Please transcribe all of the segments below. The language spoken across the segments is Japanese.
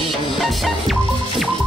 よし!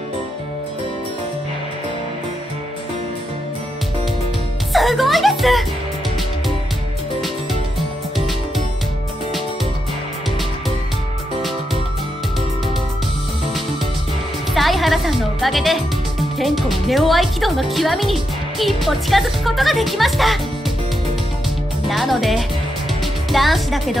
けど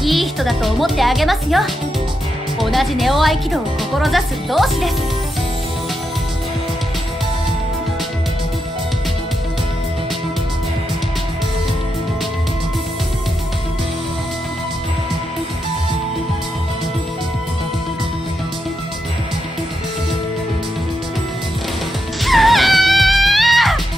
いい人だと思ってあげますよ。同じネオ合気道を志す同志です。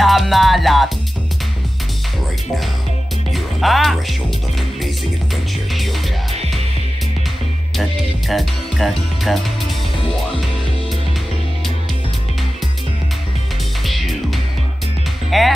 Samalat. Right now, you're on ah. the threshold of an amazing adventure showtime. One. Two. Eh?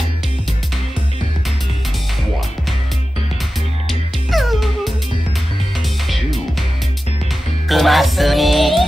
One. Two. Kumasuni.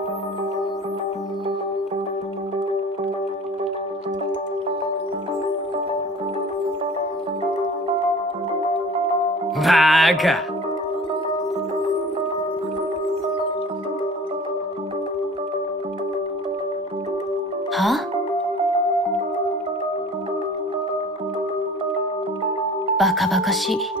しい。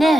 ねえ。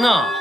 なあ。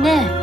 ねえ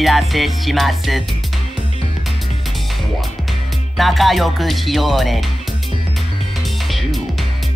知らせします。仲良くしようね。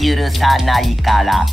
許さないから。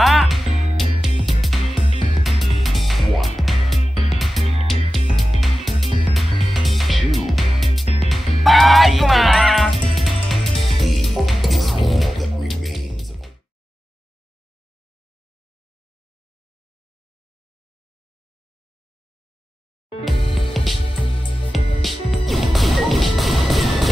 あ。バイクマン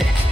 う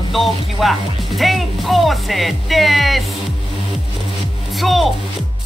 の動機は転校生です。そう。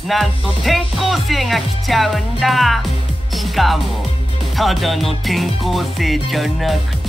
なんと転校生が来ちゃうんだ。しかもただの転校生じゃなくて。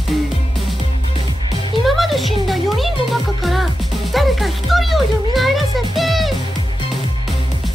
今まで死んだ4人の中から誰か1人を蘇らせて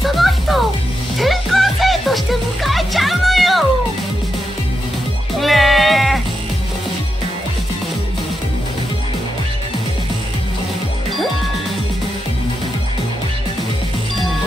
その人を転校生として迎えちゃうのよ。ね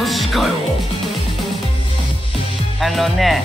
マジかよ。えあのね。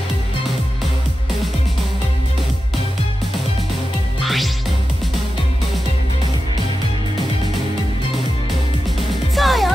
そうよ。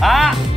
あね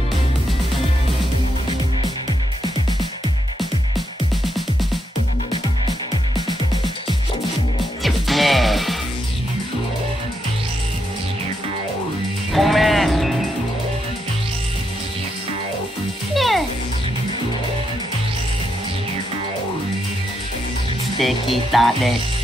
Kita Day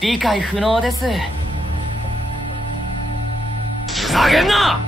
理解不能です。ふざけんな！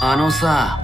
あのさ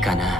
いいかな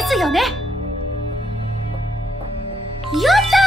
ですよね。やった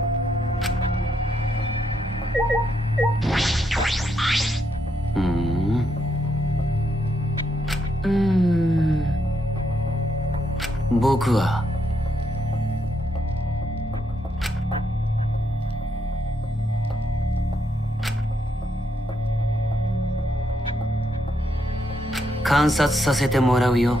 観察させてもらうよ。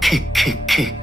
けけけ。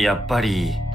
やっぱり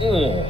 お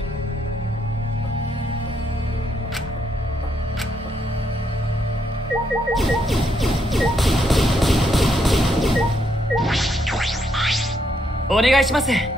おお願いします。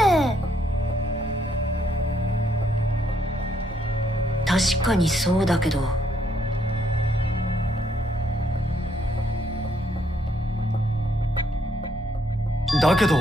確かにそうだけど。だけど。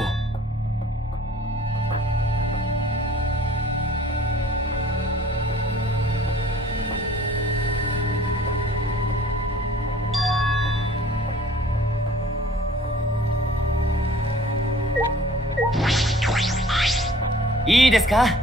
いいですか？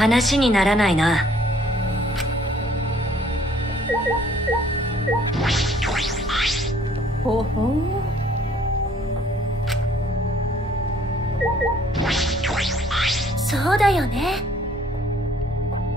話にならないな。ほほ。そうだよね。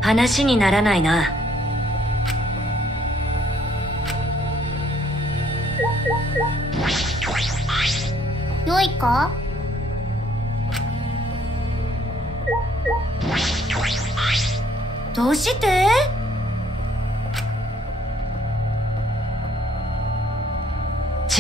話にならないな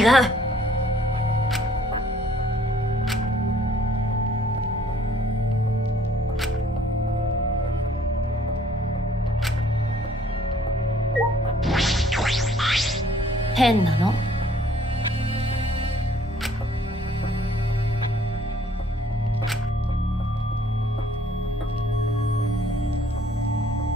違う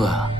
は。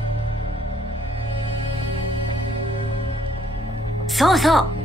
そうそう。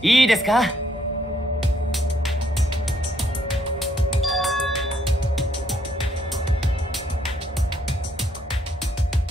いいですか？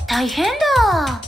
大変だ。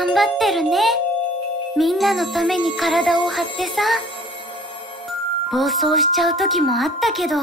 頑張ってるね。みんなのために体を張ってさ。暴走しちゃう時もあったけど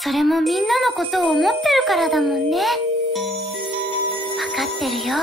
それもみんなのことを思ってるからだもんね。わかってるよ。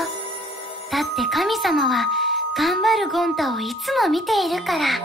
だって神様は頑張るゴンタをいつも見ているから。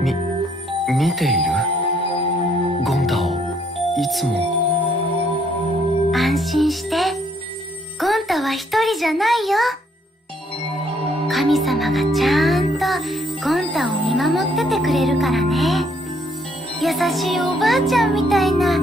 み見ている？ゴンタをいつも。安心して。は一人じゃないよ神様がちゃんとゴン太を見守っててくれるからね。優しいおばあちゃんみたいな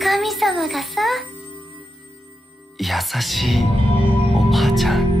神様がさ。優しいおばあちゃん。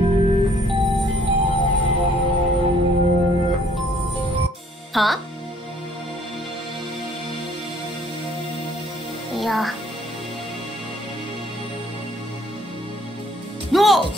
いや。の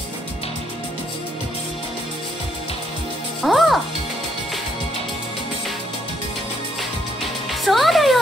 おうそうだよ。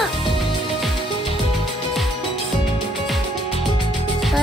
うむ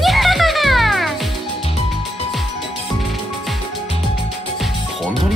にゃは本当に？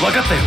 分かったよ。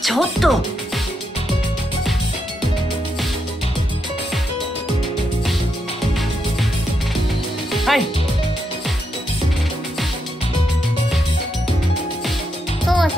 ちょっと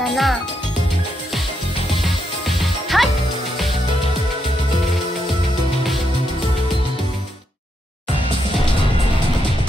そうじゃな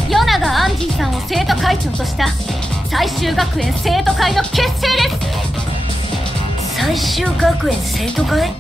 与永アンジーさんを生徒会長とした。最終学園生徒会の結成です。最終学園生徒会？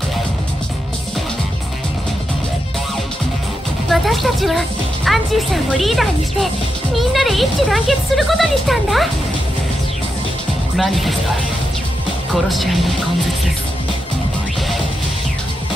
私たちはアンジーさんをリーダーにしてみんなで一致団結することにしたんだ。マニフェスト殺し合いの根絶です。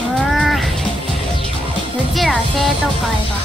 ああうちら生徒会が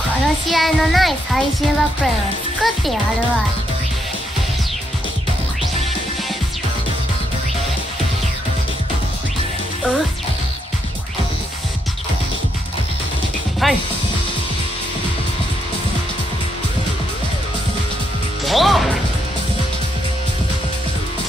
殺し合いのない最終学園を作ってやるわ。はい。お！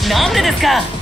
なんでですか？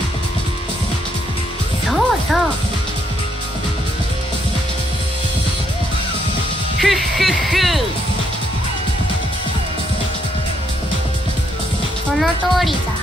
の通りだ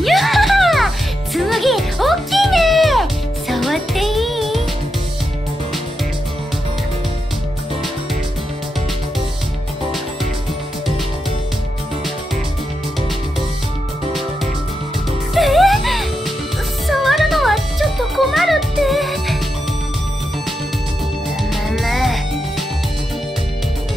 Yeah!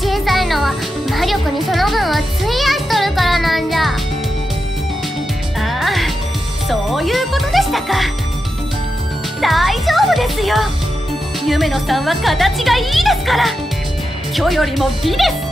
小さいのは魔力にその分を費やしとるからなんじゃ。ああそういうことでしたか。大丈夫ですよ。夢野さんは形がいいですから。今日よりも美です。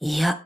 いや、